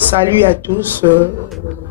Salut à tous, euh,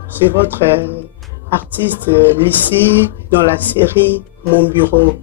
c'est votre euh, artiste euh, Lucie dans la série Mon Bureau.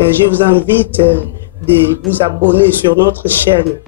Euh, je vous invite euh, de vous abonner sur notre chaîne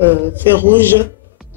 euh, Feu Rouge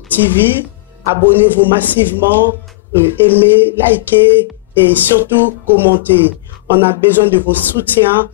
TV. Abonnez-vous massivement, euh, aimez, likez et surtout commentez. On a besoin de vos soutiens,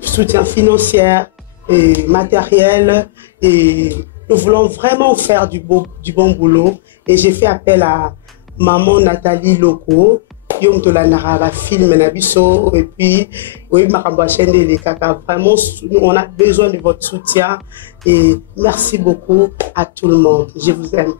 soutien financier et matériel et nous voulons vraiment faire du, beau, du bon boulot. Et j'ai fait appel à maman Nathalie Loco yom tolandaka bafilme na biso. Et puis oui makambo ya chaîne elekaka vraiment on a besoin de votre soutien. Et merci beaucoup à tout le monde. Je vous aime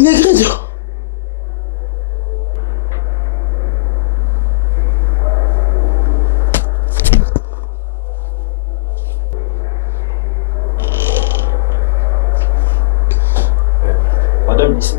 Negredo. Madame Lucie,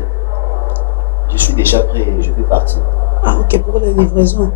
je suis déjà prêt et je vais partir. Ah, ok, pour la livraison.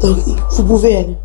Donc, vous pouvez aller.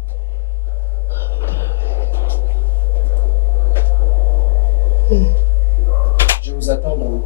Je vous attends dans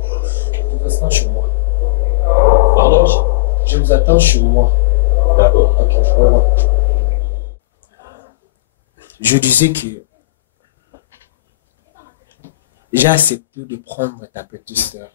Je vous attends chez moi. Pardon Je vous attends chez moi. D'accord. Ok, au revoir. Je disais que j'ai accepté de prendre ta petite sœur.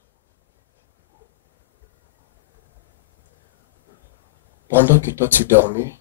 Pendant que toi tu dormais.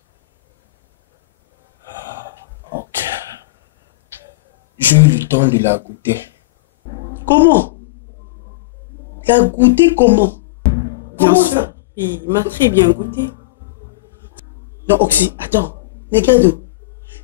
Ok. J'ai eu le temps de la goûter. Comment? La goûter comment Bien Comment sûr. ça Il m'a très bien goûté. Non, Oxy, attends. Negredo,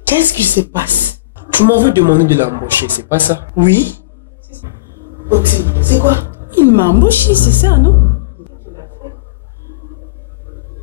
qu'est-ce qui se passe Tu m'en veux demander de l'embaucher, c'est pas ça Oui Oxy, c'est quoi Il m'a embauché, c'est ça, non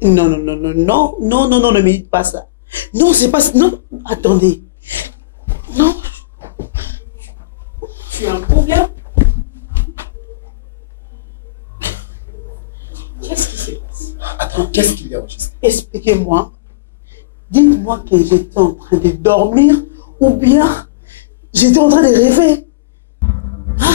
Non, non, non, non, non, non, non, non, ne me dites pas ça. Non, c'est pas... Non, attendez. Non, Tu as un problème Qu'est-ce qui se passe Attends, qu'est-ce qu'il y a au juste expliquez-moi. Dites-moi que j'étais en train de dormir ou bien j'étais en train de rêver.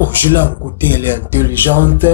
Oh, je l'ai à côté, elle est intelligente,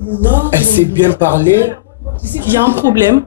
Non. elle sait bien parler. Il y a un problème.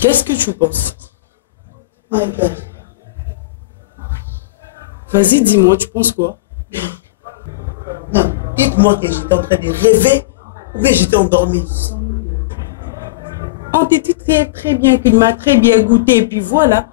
Qu'est-ce que tu penses? My God. Vas-y, dis-moi, tu penses quoi? Non, dites-moi que j'étais en train de rêver ou bien j'étais endormi. On t'a dit très, très bien qu'il m'a très bien goûté, et puis voilà.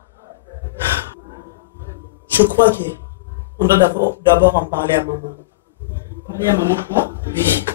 Je crois que on doit d'abord, en parler à maman. Parlez à maman quoi? Oui.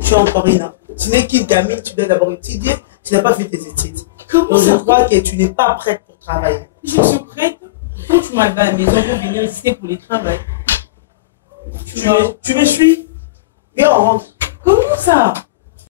Tu es encore une. Tu n'es qu'une gamine, tu dois d'abord étudier. Tu n'as pas fait tes études. Comment Donc je ça? crois que tu n'es pas prête pour travailler. Je suis prête. Quand tu m'as à la maison pour venir ici pour le travail. Tu, me, tu me suis Viens, on rentre. Comment ça?